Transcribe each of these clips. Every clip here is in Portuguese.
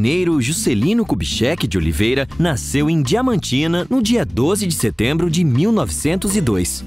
Antônio Juscelino Kubitschek de Oliveira nasceu em Diamantina no dia 12 de setembro de 1902.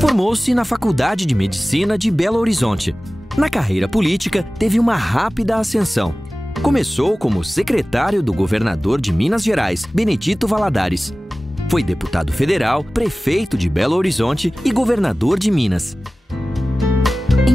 Formou-se na Faculdade de Medicina de Belo Horizonte. Na carreira política, teve uma rápida ascensão. Começou como secretário do governador de Minas Gerais, Benedito Valadares. Foi deputado federal, prefeito de Belo Horizonte e governador de Minas.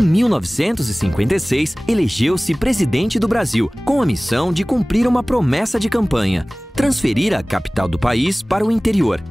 Em 1956, elegeu-se presidente do Brasil, com a missão de cumprir uma promessa de campanha: transferir a capital do país para o interior.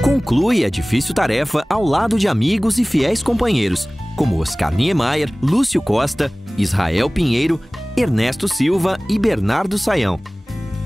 Conclui a difícil tarefa ao lado de amigos e fiéis companheiros, como Oscar Niemeyer, Lúcio Costa, Israel Pinheiro, Ernesto Silva e Bernardo Saião.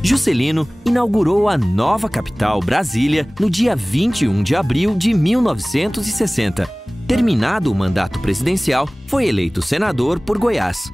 Juscelino inaugurou a nova capital, Brasília, no dia 21 de abril de 1960. Terminado o mandato presidencial, foi eleito senador por Goiás.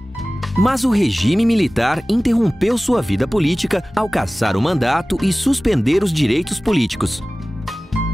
Mas o regime militar interrompeu sua vida política ao caçar o mandato e suspender os direitos políticos.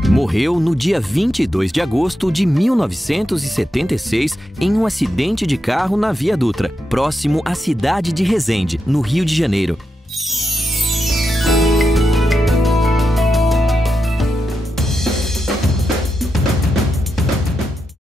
Morreu no dia 22 de agosto de 1976 em um acidente de carro na Via Dutra, próximo à cidade de Resende, no Rio de Janeiro.